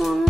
one.